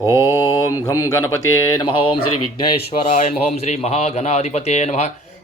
ఓం ఘం గణపతే నమ ఓం శ్రీ విఘ్నేశ్వరాయ నమ ఓం శ్రీ మహాగణాధిపతే నమ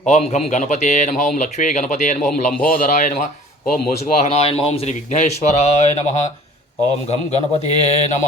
ఓం ఘం గణపతే నమ ఓం లక్ష్మీ గణపతే నమ ఓం లంబోదరాయ నమ ఓం మూసుకవాహనాయ నమ ఓం శ్రీ విఘ్నేశ్వరాయ నమ ఓం ఘం గణపతే నమ.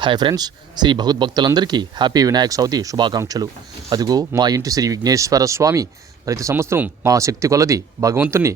హాయ్ ఫ్రెండ్స్ శ్రీ భగవద్భక్తులందరికీ హ్యాపీ వినాయక చవితి శుభాకాంక్షలు. అదిగో మా ఇంటి శ్రీ విఘ్నేశ్వర స్వామి ప్రతి సంవత్సరం మా శక్తి కొలది భగవంతుని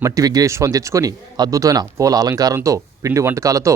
మట్టి విఘ్నేశ్వరం తెచ్చుకొని అద్భుతమైన పూల అలంకారంతో పిండి వంటకాలతో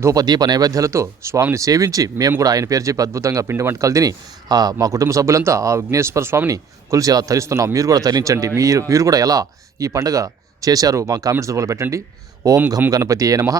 ధూప దీప నైవేద్యాలతో స్వామిని సేవించి మేము కూడా ఆయన పేరు చెప్పి అద్భుతంగా పిండి వంటకాలు తిని ఆ మా కుటుంబ సభ్యులంతా ఆ విఘ్నేశ్వర స్వామిని కొలిసి ఇలా తరిస్తున్నాం. మీరు కూడా తరించండి. మీరు మీరు కూడా ఎలా ఈ పండుగ చేశారు మా కామెంట్స్ రూపంలో పెట్టండి. ఓం ఘం గణపతి ఏ నమ.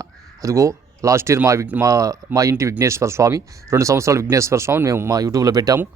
అదిగో లాస్ట్ ఇయర్ మా విఘ్- మా మా ఇంటి విఘ్నేశ్వర స్వామి రెండు సంవత్సరాలు విఘ్నేశ్వర స్వామిని మేము మా యూట్యూబ్లో పెట్టాము.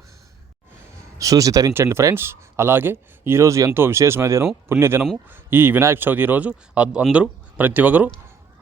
చూసి తరించండి ఫ్రెండ్స్. అలాగే ఈరోజు ఎంతో విశేషమైన దినం పుణ్యదినము. ఈ వినాయక చవితి రోజు అద్- అందరూ ప్రతి ఒక్కరు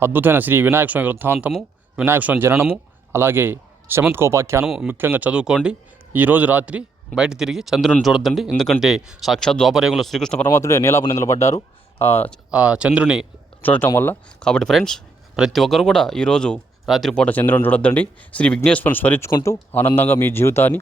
అద్భుతమైన శ్రీ వినాయక స్వామి వృత్తాంతము వినాయక స్వామి జననము అలాగే శమంతకోపాఖ్యానము ముఖ్యంగా చదువుకోండి. ఈరోజు రాత్రి బయట తిరిగి చంద్రుని చూడొద్దండి. ఎందుకంటే సాక్షాత్ ద్వాపరయుగంలో శ్రీకృష్ణ పరమాత్ముడే నీలాపు నిలబడ్డారు ఆ- ఆ చంద్రుని చూడటం వల్ల. కాబట్టి ఫ్రెండ్స్ ప్రతి ఒక్కరు కూడా ఈరోజు రాత్రిపూట చంద్రుని చూడొద్దండి. శ్రీ విఘ్నేశ్వరుని స్మరించుకుంటూ ఆనందంగా మీ జీవితాన్ని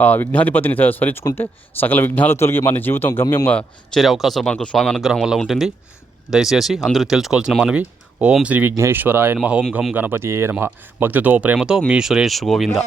ఆ విఘ్నాధిపతిని స్మరించుకుంటే సకల విఘ్నాలు తొలగి మన జీవితం గమ్యంగా చేరే అవకాశాలు మనకు స్వామి అనుగ్రహం వల్ల ఉంటుంది. దయచేసి అందరూ తెలుసుకోవాల్సిన మనవి ఓం శ్రీ విఘ్నేశ్వరాయ నమ ఓం ఘం గణపతి నమ. భక్తితో ప్రేమతో మీ సురేష్ గోవింద.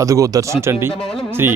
అదుగో దర్శించండి శ్రీ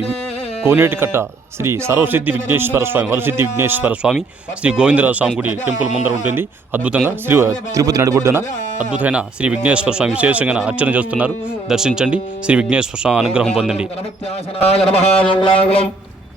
కోనేటికట్ట శ్రీ సర్వసిద్ధి విఘ్నేశ్వర స్వామి వరసిద్ధి విఘ్నేశ్వర స్వామి శ్రీ గోవిందరాజ స్వామి గుడి టెంపుల్ ముందర ఉంటుంది. అద్భుతంగా శ్రీ తిరుపతి నడిబొడ్డున అద్భుతమైన శ్రీ విఘ్నేశ్వర స్వామి విశేషంగా అర్చన చేస్తున్నారు. దర్శించండి. శ్రీ విఘ్నేశ్వర స్వామి అనుగ్రహం పొందండి.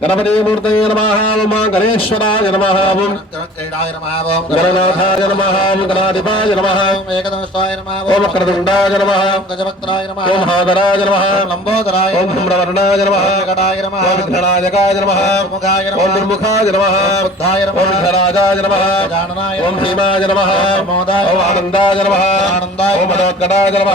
గణపతిమూర్తయ నమ ఓం గణేశ్వరాయ నమ ఓం క్రీడాయ నమః ఓం గణనాథాయ నమ ఓం గణాధిపాయ నమ ఏకదంష్టాయ నమః ఓం వక్రతుండాయ నమ గజభక్తాయ నమః ఓం హాదరాయ నమ లంబోదరాయ ఓం ధూమ్రవర్ణాయ నమ వెంకటాయ నమః ఓం విఘ్ననాయకాయ నమ ఓం నమః దుర్ముఖాయ నమ బుద్ధాయ ఓం నమః విఘ్నరాజాయ నమ గజాననాయ ఓం భీమాయ నమ ప్రమోదాయ ఓం ఆనందాయ నమ ఆనందాయ ఓం మదోత్కటాయ నమ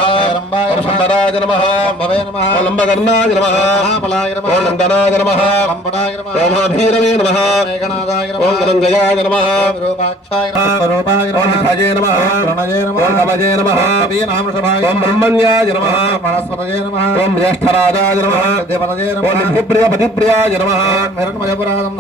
రంభాయ ఓం నమః సుందరాయ నమ భవే నమః ఓం లంబకర్ణాయ నమ మహాబలాయ నమః ఓం నందనాయ నమ లంబడాయ నమః. ఓం అభీరవే నమ. ఓం గణంజయాయ నమ. ఓం కవజే నమ. ఓం బ్రహ్మణ్యాయ నమ. ఓం జ్యేష్ఠరాజాయ నమ. ఓం నమః. నిధిప్రియ పతిప్రియాయ నమ.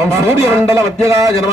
ఓం సూర్యమండల మధ్యగాయ నమ.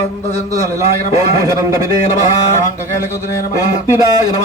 ఓం నమః. భూషణందపిదే నమ. ఓం ముక్తిదాయ నమ.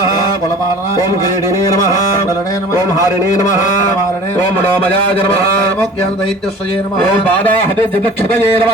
ఓం కిరీటినే నమ. ఓం హారిణే నమ. ఓం మనోమయాయ నమ. మోక్యాన్ దైత్యశ్రయే నమః. జితక్షతయే నమ.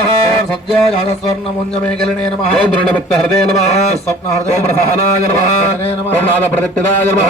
సత్యాజాతస్వర్ణముంజమేఖలినే నమః. ఓం దృఢమిత్తహృదే నమ. స్వప్నహృదయ ఓం ప్రసహనాయ నమ. ఓం నాదప్రతిప్రదాయ నమ.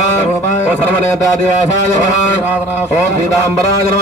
ఓం సర్వనేతాదివాసాయ నమ. ఓం పీతాంబరాయ నమ.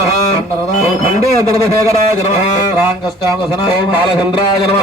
ఓం ఖండేంద్రశేఖరాయ నమ. రాంగష్టాంగసనాయ ఓం బాలచంద్రాయ నమ.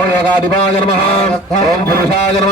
ఓం యోగాధిపాయ నమ. ఓం పురుషాయ నమ.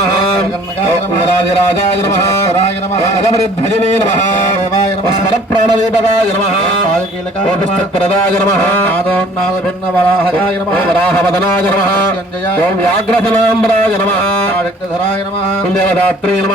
ఓం రాజరాజాయ నమ. నమః. అగమరిధ్వజనే నమ. ఓం పుస్తప్రదాయ నమ. వరాహవదనాయ నమ. ఓం వ్యాఘ్రసనాంబరాయ నమ. దేవదాత్రే నమ.